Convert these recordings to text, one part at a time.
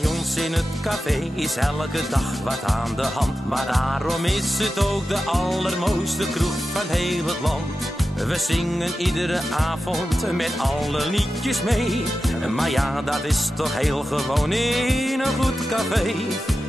Bij ons in het café is elke dag wat aan de hand. Maar daarom is het ook de allermooiste kroeg van heel het land. We zingen iedere avond met alle liedjes mee. Maar ja, dat is toch heel gewoon in een goed café.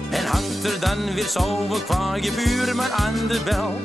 En hangt er dan weer zo een kwaaie buurman aan de bel.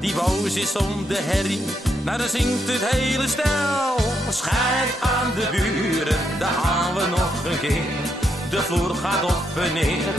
Die boos is om de herrie, nou dan zingt het hele stel. Schijt aan de buren, daar gaan we nog een keer. De vloer gaat op en neer.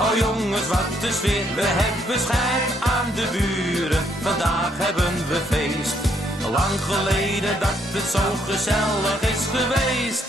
Oh jongens, wat een sfeer. We hebben schijt aan de buren. Vandaag hebben we feest. Lang geleden dat het zo gezellig is geweest.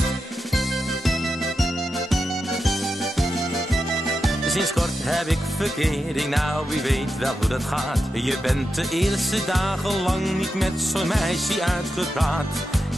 Sinds kort heb ik verkering, nou wie weet wel hoe dat gaat. Je bent de eerste dagen lang niet met zo'n meisje uitgepraat.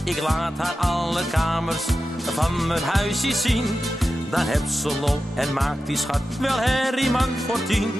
Ik laat haar alle kamers van mijn huisje zien. Dan heb ze en maakt die schat wel herrie man voor tien.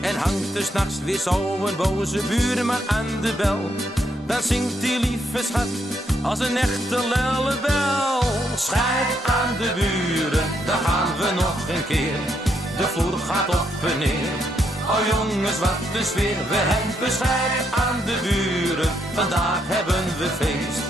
En hangt er s'nachts weer zo een boze buurman aan de bel. Dan zingt die lieve schat als een echte lellebel. Schijt aan de buren, daar gaan we nog een keer. De vloer gaat op en neer. Oh jongens, wat een sfeer. We hebben schijt aan de buren. Vandaag hebben we feest.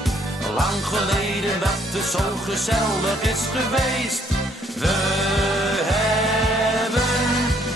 Lang geleden dat het zo gezellig is geweest. We hebben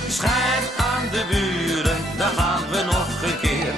schijt aan de buren. Daar gaan we nog een keer.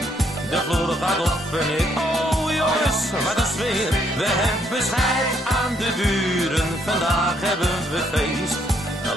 De vloer op en neer. Oh jongens, wat een sfeer. We hebben schijt aan de buren. Vandaag hebben we feest.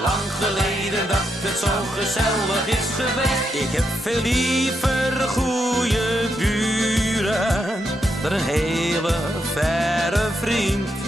Lang geleden dat het zo gezellig is geweest. Ik heb veel liever goede buren dan een hele verre vriend.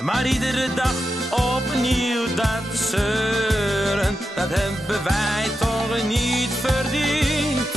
Maar iedere dag opnieuw dat zeuren, dat hebben wij toch niet verdiend.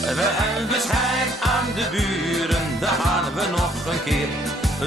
We hebben schijt aan de buren, daar gaan we nog een keer.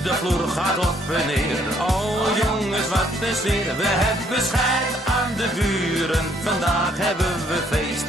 De vloer gaat op en neer. Oh jongens, wat is weer. We hebben schijt aan de buren. Vandaag hebben we feest.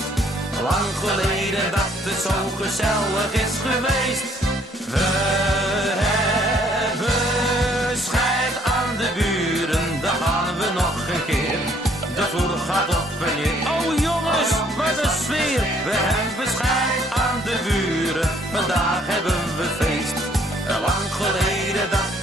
Lang geleden dat het zo gezellig is geweest. We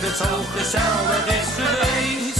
het zo gezellig is geweest.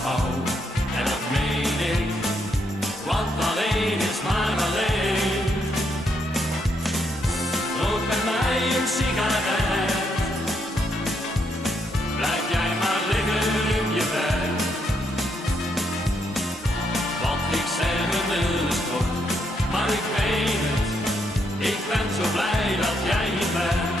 Ik weet het. Ik ben zo blij dat jij hier bent.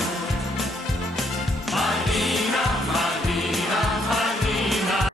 Marina, Marina, Marina.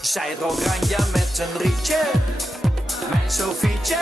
Zij rook ranja met een rietje, mijn Sofietje,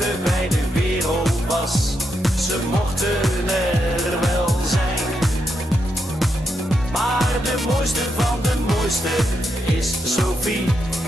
de wereld was. Ze mochten er wel zijn, maar de mooiste van de mooiste is Sophie.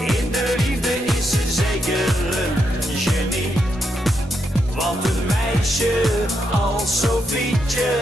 In de liefde is ze zeker een genie. Want een meisje als Sofietje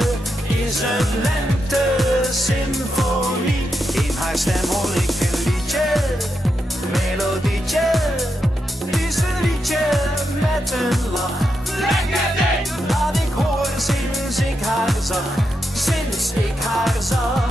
is een lente så Sindssygt hakker så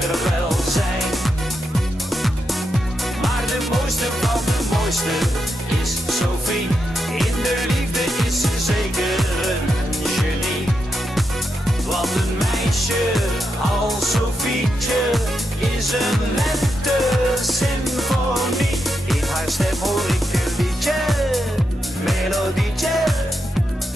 little bit.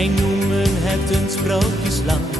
Wij noemen het een sprookjesland.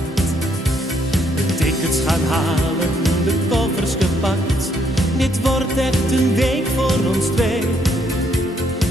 De tickets gaan halen, de koffers gepakt. Dit wordt echt een week voor ons twee.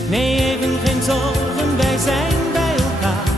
Nee, even geen zorgen, wij zijn bij elkaar.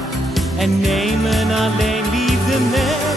En nemen alleen liefde mee.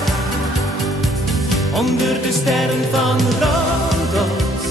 Onder de sterren van Rodos,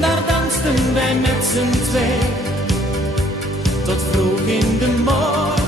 daar dansten wij met z'n twee. Tot vroeg in de morgen.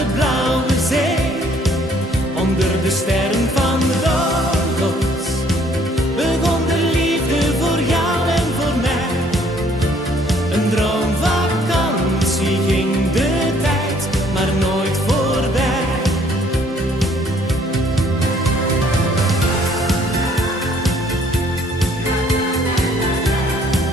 de blauwe zee, onder de sterren van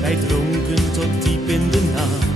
wij dronken tot diep in de nacht.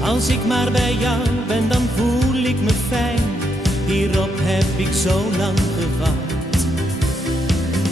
Als ik maar bij jou ben, dan voel ik me fijn, hierop heb ik zo lang gewacht.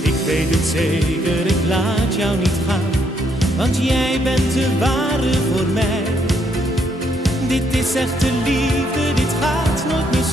Ik weet het zeker, ik laat jou niet gaan, want jij bent de ware voor mij. Dit is echte liefde, dit gaat nooit mis.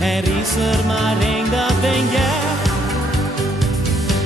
Er is er maar één, dat ben jij.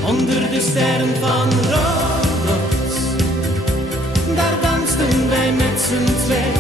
Onder de sterren van Rodos, daar dansten wij met z'n twee.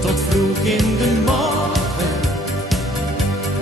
Tot vroeg in de morgen,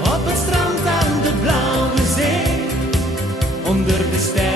op het strand aan de blauwe zee. Onder de sterren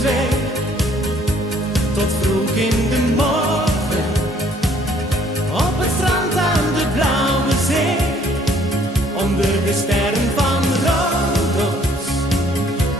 twee. Tot vroeg in de morgen, op het strand aan de blauwe zee. Onder de sterren van Rodos,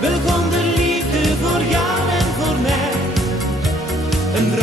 begon de liefde voor jou en voor mij. Een